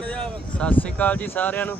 ਸਤਿ ਸ਼੍ਰੀ ਅਕਾਲ ਜੀ ਸਾਰਿਆਂ ਨੂੰ।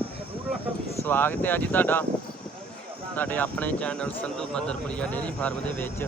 ਸਵਾਗਤ ਹੈ ਜੀ ਤੁਹਾਡਾ ਤੁਹਾਡੇ ਆਪਣੇ channel Sandhu Madarpuria dairy farm ਦੇ ਵਿੱਚ।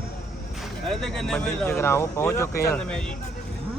ਮੰਡੀ ਜਗਰਾਉਂ ਪਹੁੰਚ ਚੁੱਕੇ ਹਾਂ।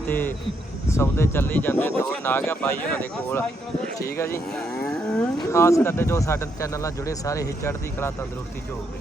ਤੇ ਸੌਦੇ ਚੱਲੀ ਜਾਂਦੇ ਦੋ ਨਾਗ ਆ ਬਾਈ ਉਹਨਾਂ ਦੇ ਕੋਲ। ਠੀਕ ਹੈ ਜੀ। ਖਾਸ ਕਰਕੇ ਜੋ ਸਾਡੇ ਚੈਨਲ ਨਾਲ ਜੁੜੇ ਸਾਰੇ ਹੀ ਚੜ੍ਹਦੀ ਕਲਾ ਤੰਦਰੁਸਤੀ ਚ ਹੋਵੇ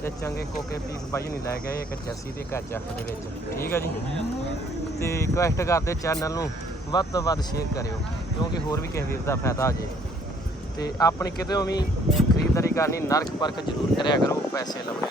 ਤੇ ਚੰਗੇ ਕੋਕੇ ਪੀਸ ਬਾਈ ਨਹੀਂ ਲੈ ਗਏ ਇੱਕ ਜੱਸੀ ਤੇ ਇੱਕ ਚੱਕ ਦੇ ਵਿੱਚ। ਠੀਕ ਹੈ ਜੀ। ਤੇ ਰਿਕਵੈਸਟ ਕਰਦੇ ਚੈਨਲ ਨੂੰ ਵੱਧ ਤੋਂ ਵੱਧ ਸ਼ੇਅਰ ਕਰਿਓ ਕਿਉਂਕਿ ਹੋਰ ਵੀ ਕਿਸੇ ਵੀਰ ਦਾ ਫਾਇਦਾ ਹੋ ਜੇ। ਤੇ ਆਪਣੀ ਕਿਤੇ ਵੀ ਖਰੀਦਦਾਰੀ ਕਰਨੀ ਨਰਕ ਪਰਖ ਜ਼ਰੂਰ ਕਰਿਆ ਕਰੋ ਪੈਸੇ ਲਾਉਣੇ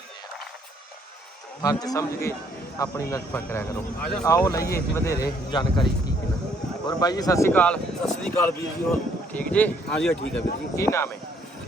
ਫਰਜ਼ ਸਮਝ ਕੇ ਆਪਣੀ ਨਰਕ ਪਰਖ ਕਰਿਆ ਕਰੋ। ਆਓ ਲਈਏ ਵਧੇਰੇ ਜਾਣਕਾਰੀ ਕੀ ਕਿਨਾ। ਹੋਰ ਬਾਈ ਜੀ ਸਤਿ ਸ਼੍ਰੀ ਅਕਾਲ। ਸਤਿ ਸ੍ਰੀ ਅਕਾਲ ਵੀਰ ਜੀ ਹੋਰ? ਠੀਕ ਜੀ? ਹਾਂਜੀ ਠੀਕ ਹੈ ਵੀਰ ਜੀ। ਕੀ ਨਾਮ ਹੈ?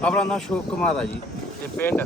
ਆਪਣਾ ਨਾਮ ਸ਼ੋਕ ਕੁਮਾਰ ਆ ਜੀ। ਤੇ ਪਿੰਡ?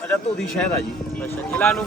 ਸਜਾ ਧੋਦੀ ਸ਼ਹਿਰ ਆ ਜੀ। ਅੱਛਾ ਜ਼ਿਲ੍ਹਾ ਨੂੰ?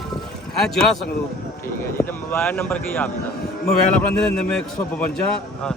ਹੈ ਜ਼ਿਲ੍ਹਾ ਸੰਗਰੂਰ। ਠੀਕ ਹੈ ਜੀ ਤੇ ਮੋਬਾਈਲ ਨੰਬਰ ਕੀ ਆਪ ਦਾ ਮੋਬਾਈਲ ਆਪਣਾ 99152 ਹਾਂ।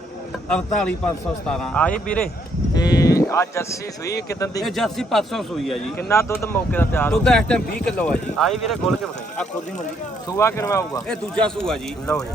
48517 ਆਈ ਵੀਰੇ ਤੇ ਆ ਜੱਸੀ ਸੂਈ ਕਿਦਾਂ ਦੀ? ਇਹ ਜਰਸੀ 500 ਸੂਈ ਆ ਜੀ। ਕਿੰਨਾ ਦੁੱਧ ਮੌਕੇ ਦਾ ਤਿਆਰ ਦੁੱਧ ਇਸ ਟਾਈਮ 20 ਕਿਲੋ ਆ ਜੀ। ਆਈ ਵੀਰੇ ਖੋਲ ਕੇ ਵਿਖਾਈ। ਆ ਖੁਦ ਹੀ ਮਰਜ਼ੀ। ਸੂਆ ਕਿਨਵਾ ਆਊਗਾ ਇਹ ਦੂਜਾ ਸੂਆ ਜੀ। ਲਓ ਜੀ।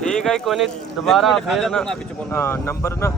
ਠੀਕ ਹੈ ਜੀ, ਕੋਈ ਨਹੀਂ ਦੁਬਾਰਾ ਫੇਰ ਨਾ। ਹਾਂ ਨੰਬਰ ਨਾ।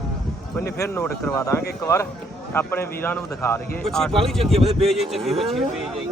ਕੋਈ ਨਹੀਂ ਫੇਰ ਨੋਟ ਕਰਵਾ ਦਾਂਗੇ ਇੱਕ ਵਾਰ। ਆਪਣੇ ਵੀਰਾਂ ਨੂੰ ਦਿਖਾ ਦਈਏ। ਬੱਚੀ ਬਾਲੀ ਚੰਗੀ ਆ ਬਦੇ ਬੇਜ ਚੰਗੀ ਬੱਚੀ ਬੇਜ।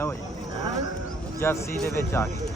ਠੀਕ ਹੈ ਲਓ ਜੀ ਜਰਸੀ ਦੇ ਵਿੱਚ ਆ ਗਈ।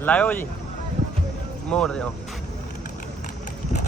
ਲਾਇਓ ਜੀ ਮੋੜ ਦਿਓ।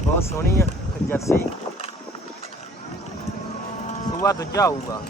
ਬਹੁਤ ਸੋਹਣੀ ਆ ਜਰਸੀ। ਸੂਆ ਦੂਜਾ ਆਊਗਾ।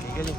ਠੀਕ ਹੈ ਜੀ।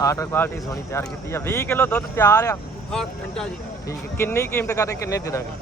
ਆਰਡਰ ਕੁਆਲਿਟੀ ਸੋਹਣੀ ਤਿਆਰ ਕੀਤੀ ਆ। 20 ਕਿਲੋ ਦੁੱਧ ਤਿਆਰ ਆ। ਹਾਂ ਠੰਡਾ ਜੀ। ਠੀਕ ਹੈ। ਕਿੰਨੀ ਕੀਮਤ ਕਰਦੇ ਕਿੰਨੇ ਦੇ ਦਾਂਗੇ?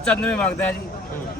95 ਮੰਗਦੇ ਆ ਜੀ।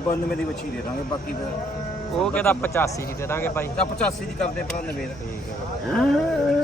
92 ਦੀ ਬੱਚੀ ਦੇ ਦਾਂਗੇ ਬਾਕੀ ਫਿਰ ਉਹ ਕਹਿੰਦਾ 85 ਦੀ ਦੇ ਦਾਂਗੇ ਭਾਈ ਤਾਂ 85 ਦੀ ਕਰਦੇ ਭਰਾ ਨਵੇਂ ਠੀਕ ਹੈ।